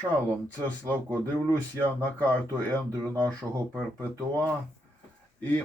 Шалом, це Славко. Дивлюсь я на карту Ендрю нашого Перпетуа і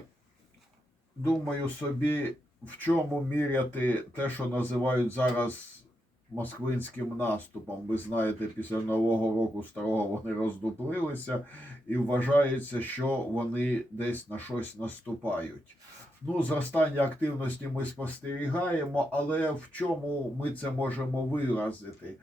думаю собі, в чому міряти те, що називають зараз москвинським наступом. Ви знаєте, після Нового року старого вони роздуплилися і вважається, що вони десь на щось наступають. Ну, зростання активності ми спостерігаємо, але в чому ми це можемо виразити?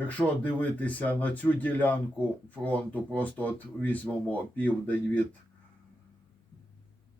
Якщо дивитися на цю ділянку фронту, просто от візьмемо південь від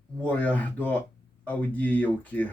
моря до Авдіївки,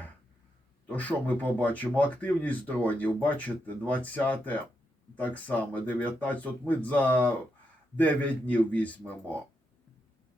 то що ми побачимо? Активність дронів, бачите, 20 так само, 19. От ми за 9 днів візьмемо.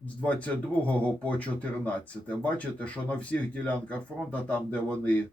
З 22 по 14. Бачите, що на всіх ділянках фронту, там, де вони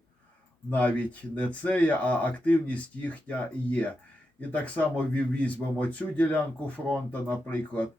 навіть не це є, а активність їхня є. І так само візьмемо цю ділянку фронту, наприклад,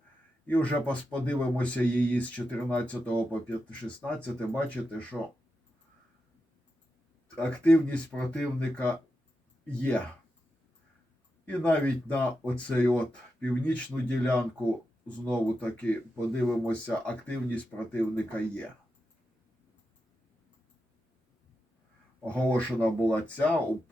і вже подивимося її з 14 по 16. Бачите, що активність противника є. І навіть на оцей от північну ділянку знову таки подивимося, активність противника є. Оголошена була ця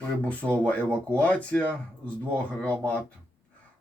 примусова евакуація з двох громад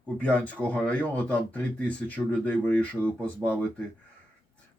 Куп'янського району. Там три тисячі людей вирішили позбавити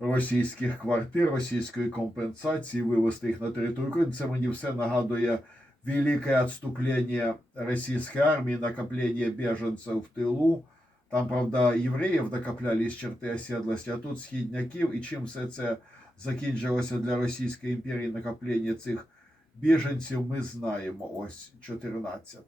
російських квартир, російської компенсації, вивезти їх на територію України. Це мені все нагадує велике відступлення російської армії, накоплення біженців в тилу. Там, правда, євреїв накопляли з черти оседлості, а тут східняків. І чим все це закінчилося для Російської імперії накоплення цих біженців, ми знаємо. Ось 14.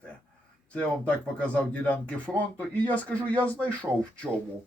Це я вам так показав ділянки фронту. І я скажу, я знайшов в чому.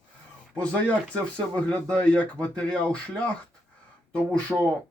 Позаяк це все виглядає як матеріал шляхт, тому що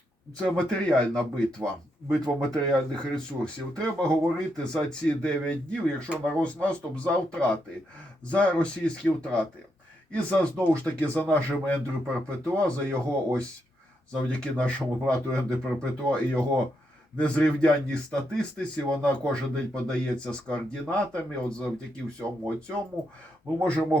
це матеріальна битва, битва матеріальних ресурсів. Треба говорити за ці 9 днів, якщо на рознаступ за втрати, за російські втрати. І за знову ж таки за нашим Ендрю Перпетуа, за його ось завдяки нашому брату Ендрю Перпетуа і його незрівнянній статистиці. Вона кожен день подається з координатами. От завдяки всьому цьому ми можемо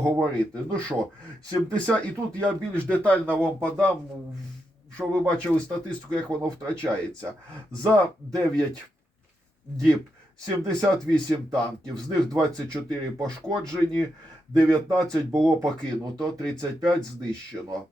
говорити. Ну що, 70, і тут я більш детально вам подам, що ви бачили статистику, як воно втрачається. За 9 діб 78 танків, з них 24 пошкоджені, 19 було покинуто, 35 знищено.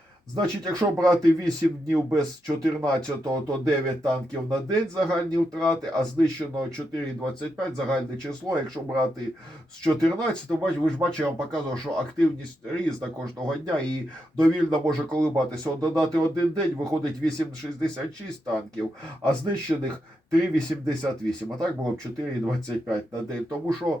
Значить, якщо брати 8 днів без 14-го, то 9 танків на день загальні втрати, а знищено 4,25 загальне число. Якщо брати з 14-го, бач- ви ж бачите, я вам показував, що активність різна кожного дня і довільно може колебатися. От додати один день виходить 8,66 танків, а знищених 3,88. А так було б 4,25 на день. Тому що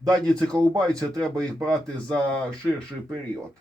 дані ці колебаються, треба їх брати за ширший період.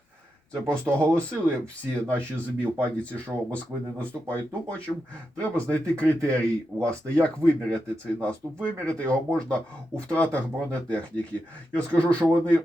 Це просто оголосили всі наші ЗМІ в паніці, що Москви не наступають. Ну, потім треба знайти критерій, власне, як виміряти цей наступ. Виміряти його можна у втратах бронетехніки. Я скажу, що вони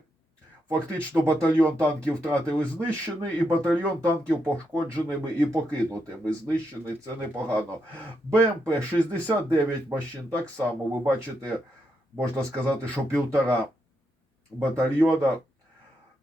фактично батальйон танків втратили знищений, і батальйон танків пошкодженими і покинутими. Знищений це непогано. БМП 69 машин. Так само ви бачите, можна сказати, що півтора батальйона.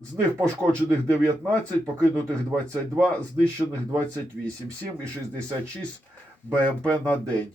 З них пошкоджених 19, покинутих 22, знищених 28, 7,66 БМП на день.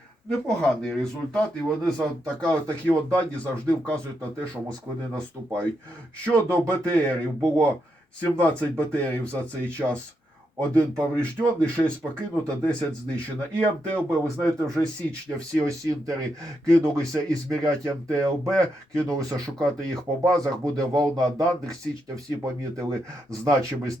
Непоганий результат, і вони за така, такі от дані завжди вказують на те, що москвини наступають. Щодо БТРів, було 17 БТРів за цей час. Один повреждений, 6 покинуто, 10 знищено. І МТЛБ, ви знаєте, вже січня всі осінтери кинулися і зміряти МТЛБ, кинулися шукати їх по базах. Буде волна даних. Січня всі помітили значимість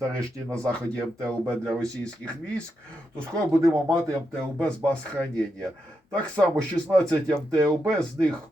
нарешті на заході МТЛБ для російських військ. То скоро будемо мати МТЛБ з баз хранення. Так само 16 МТЛБ, з них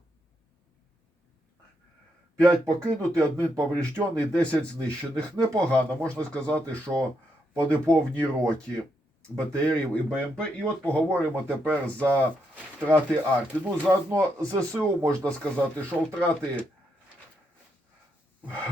5 покинуті, один повреждений, 10 знищених. Непогано, можна сказати, що по неповній роті БТРів і БМП. І от поговоримо тепер за втрати арти. Ну, заодно ЗСУ можна сказати, що втрати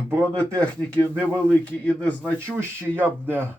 бронетехніки невеликі і незначущі. Я б не,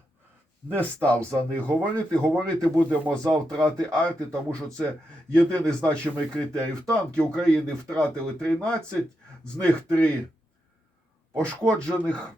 не став за них говорити. Говорити будемо за втрати арти, тому що це єдиний значимий критерій. Танки України втратили 13 з них три пошкоджених.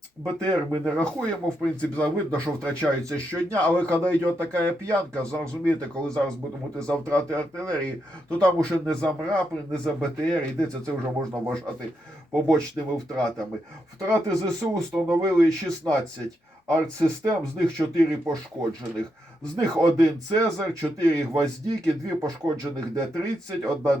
БТР ми не рахуємо, в принципі, за- видно, що втрачаються щодня, але коли йде така п'янка, зрозумієте, коли зараз будемо за втрати артилерії, то там уже не за МРАПи, не за БТР йдеться, це вже можна вважати побочними втратами. Втрати ЗСУ встановили 16 артсистем, з них 4 пошкоджених. З них один Цезар, 4 гвоздіки, 2 пошкоджених Д-30, 1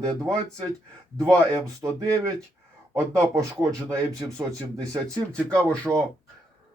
Д-20, 2 М109, одна пошкоджена М777. Цікаво, що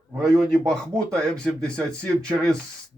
в районі Бахмута М77 через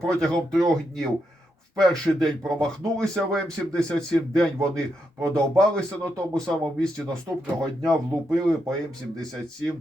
протягом трьох днів. В перший день промахнулися в М77, день вони продовбалися на тому самому місці. Наступного дня влупили по М77,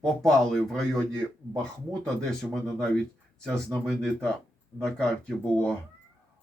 попали в районі Бахмута. Десь у мене навіть ця знаменита на карті було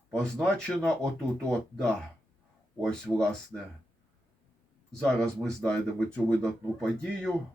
позначено. Отут, от, да. Ось, власне. Зараз ми знайдемо цю видатну подію.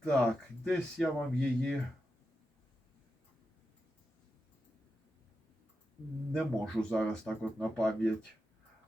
Так, десь я вам її не можу зараз так от на пам'ять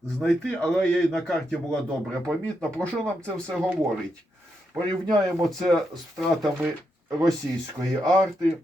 знайти, але їй на карті була добре помітна. Про що нам це все говорить? Порівняємо це з втратами російської арти.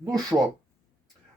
Ну що,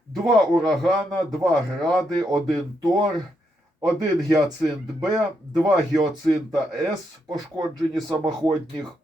два урагана, два гради, один Тор, один гіацинт Б, два гіацинта С, пошкоджені самоходних,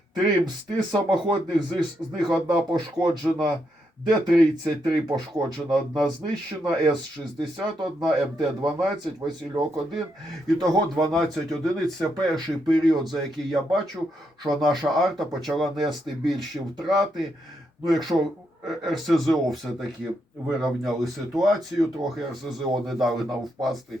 три мсти самоходних, з них одна пошкоджена, Д-33 пошкоджена, одна знищена, С-61, МТ-12, Васильок 1. І того 12 одиниць. Це перший період, за який я бачу, що наша арта почала нести більші втрати. Ну, якщо РСЗО все-таки вирівняли ситуацію, трохи РСЗО не дали нам впасти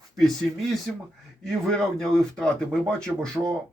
в песимізм і вирівняли втрати. Ми бачимо, що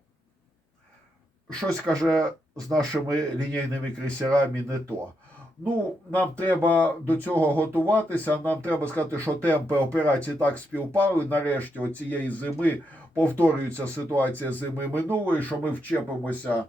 щось каже з нашими лінійними крейсерами не то. Ну, нам треба до цього готуватися. Нам треба сказати, що темпи операції так співпали. Нарешті оцієї зими повторюється ситуація зими минулої, що ми вчепимося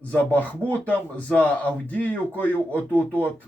за Бахмутом, за Авдіївкою, отут от,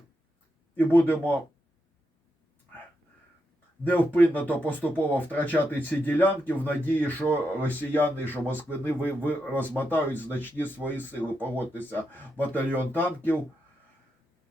і будемо невпинно то поступово втрачати ці ділянки в надії, що росіяни, що москвини ви, ви розмотають значні свої сили. Погодьтеся, батальйон танків.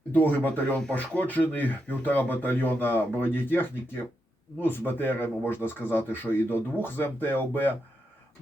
Другий батальйон пошкоджений, півтора батальйона бронетехніки. Ну, з БТРами можна сказати, що і до двох з МТЛБ.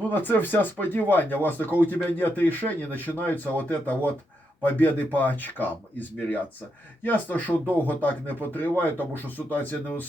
Ну, на це вся сподівання. Власне, коли у тебе нет рішень, починаються от это вот победи по очкам ізмірятися. Ясно, що довго так не потриває, тому що ситуація не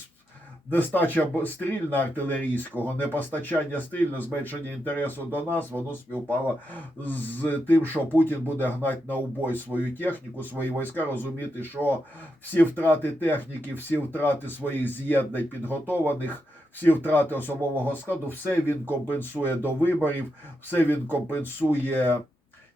нестача стрільна артилерійського, непостачання стрільно, зменшення інтересу до нас, воно співпало з тим, що Путін буде гнати на убой свою техніку, свої війська, розуміти, що всі втрати техніки, всі втрати своїх з'єднань підготованих, всі втрати особового складу, все він компенсує до виборів, все він компенсує.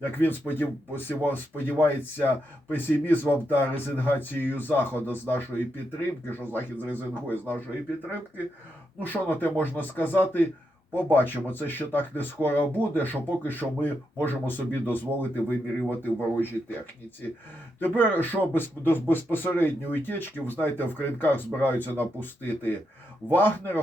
Як він сподів- сподівається песимізмом та резингацією Заходу з нашої підтримки, що Захід зрезингує з нашої підтримки. Ну що на те можна сказати? Побачимо, це ще так не скоро буде, що поки що ми можемо собі дозволити вимірювати в ворожій техніці. Тепер, що без, безпосередньої утічки, знаєте, в кринках збираються напустити Вагнера,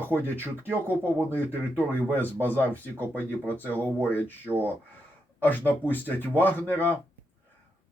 ходять чутки окупованої території, весь базар, всі компанії про це говорять, що аж напустять Вагнера.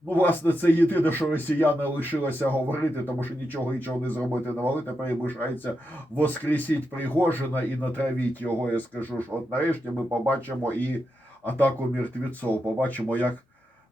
Ну, власне, це єдине, що росіяни лишилося говорити, тому що нічого іншого не зробити не могли. Тепер лишається воскресіть Пригожина і натравіть його. Я скажу, що от нарешті ми побачимо і атаку мертвеців. Побачимо, як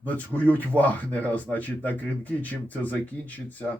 нацькують Вагнера, значить, на кринки, чим це закінчиться.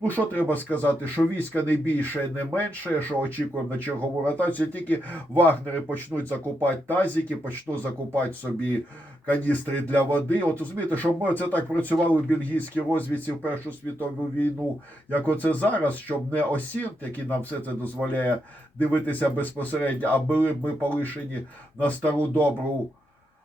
Ну, що треба сказати, що війська не більше, не менше, що очікуємо на чергову ротацію. Тільки Вагнери почнуть закупати тазики, почнуть закупати собі каністри для води. От розумієте, щоб ми це так працювали в бельгійській розвідці в Першу світову війну, як оце зараз, щоб не осінт, який нам все це дозволяє дивитися безпосередньо, а були б ми полишені на стару добру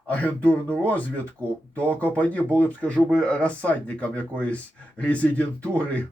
агентурну розвідку, то компанії були б, скажу би, розсадником якоїсь резидентури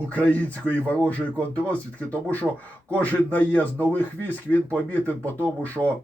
української ворожої контррозвідки, тому що кожен наїзд нових військ він помітен по тому, що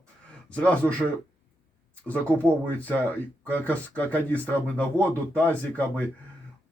зразу ж закуповуються ка- каністрами на воду, тазиками.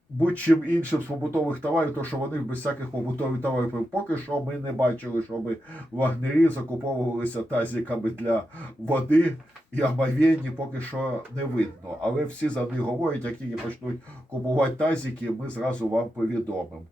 будь-чим іншим з побутових товарів, то що вони без всяких побутових товарів. Поки що ми не бачили, щоб вагнері закуповувалися тазиками для води і поки що не видно. Але всі за них говорять, як тільки почнуть купувати тазики, ми зразу вам повідомимо.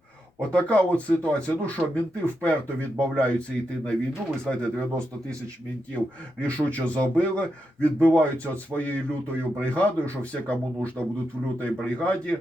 Отака от ситуація. Ну що, мінти вперто відмовляються йти на війну. Ви знаєте, 90 тисяч мінтів рішуче забили, відбиваються від своєю лютою бригадою, що всі, кому нужно, будуть в лютій бригаді.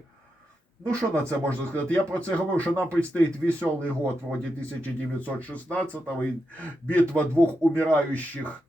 Ну, що на це можна сказати? Я про це говорю, що нам предстоїть веселий год, вроді 1916-го, і битва двох умирающих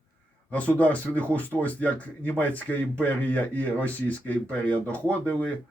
государственних устройств, як Німецька імперія і Російська імперія доходили.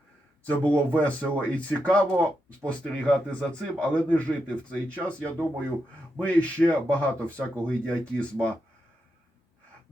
Це було весело і цікаво спостерігати за цим, але не жити в цей час. Я думаю, ми ще багато всякого ідіотізма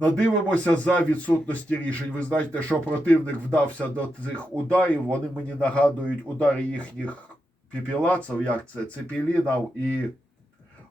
надивимося за відсутності рішень. Ви знаєте, що противник вдався до цих ударів. Вони мені нагадують удари їхніх піпілаців, як це Цепелінов і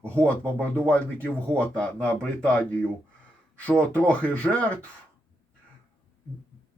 Гот, бомбардувальників Гота на Британію. Що трохи жертв,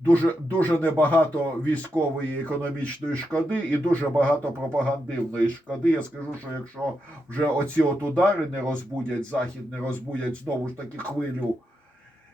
дуже, дуже небагато військової економічної шкоди і дуже багато пропагандивної шкоди. Я скажу, що якщо вже оці от удари не розбудять, Захід не розбудять знову ж таки хвилю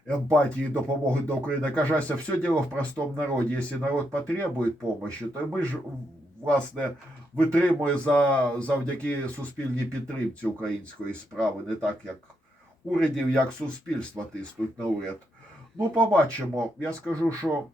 емпатії, допомоги до України. Кажеться, все діло в простому народі. Якщо народ потребує допомоги, то ми ж власне витримує за, завдяки суспільній підтримці української справи, не так як урядів, як суспільства тиснуть на уряд. Ну, побачимо. Я скажу, що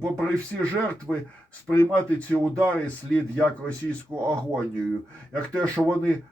попри всі жертви, сприймати ці удари слід як російську агонію, як те, що вони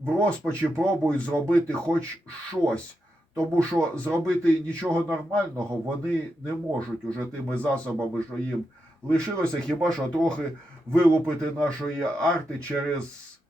в розпачі пробують зробити хоч щось. Тому що зробити нічого нормального вони не можуть уже тими засобами, що їм лишилося, хіба що трохи вилупити нашої арти через,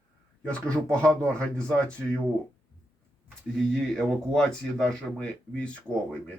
я скажу, погану організацію її евакуації нашими військовими.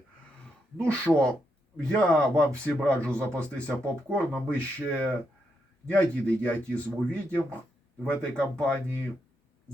Ну що, я вам всім раджу запастися попкорном. Ми ще не один ідіотизм увидим в цій кампанії,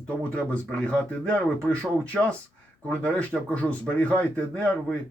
тому треба зберігати нерви. Прийшов час, коли нарешті я кажу, зберігайте нерви.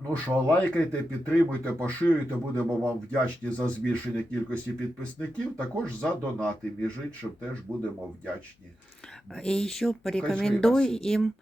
Ну що, лайкайте, підтримуйте, поширюйте. Будемо вам вдячні за збільшення кількості підписників. Також за донати. Між іншим теж будемо вдячні. И еще порекомендуй а,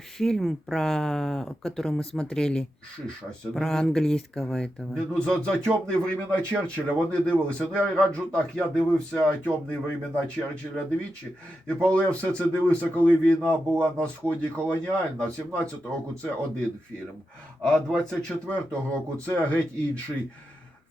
фильм, про который мы смотрели, Шишася. ну, про английского этого. Ні, Ну, за, за темні времена Черчилля вони дивилися. Ну, я раджу так, я дивився темні времена Черчилля двічі. І коли я все це дивився, коли війна була на сході колоніальна, 17-го року це один фільм. А 24-го року це геть інший.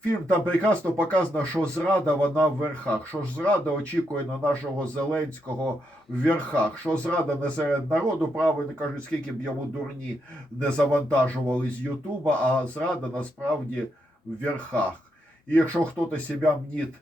Фільм там прекрасно показано, що зрада вона в верхах, що ж зрада очікує на нашого Зеленського в верхах, що зрада не серед народу, правильно кажуть, скільки б йому дурні не завантажували з Ютуба, а зрада насправді в верхах. І якщо хтось себе мнит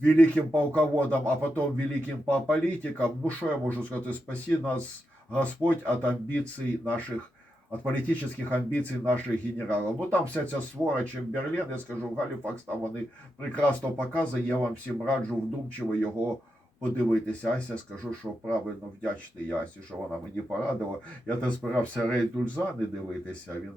великим полководом, а потом великим по- политиком, ну що я можу сказати, спаси нас Господь от амбіцій наших от політичних амбіцій наших генералів. Ну там вся ця свора Чемберлен, я скажу, Галіфакс, там вони прекрасно показані. Я вам всім раджу вдумчиво його подивитися. Ася скажу, що правильно вдячний Асі, що вона мені порадила. Я там збирався Рей Дульзани дивитися, він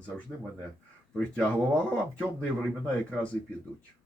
завжди мене притягував. А вам темні времена якраз і підуть.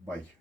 Бай.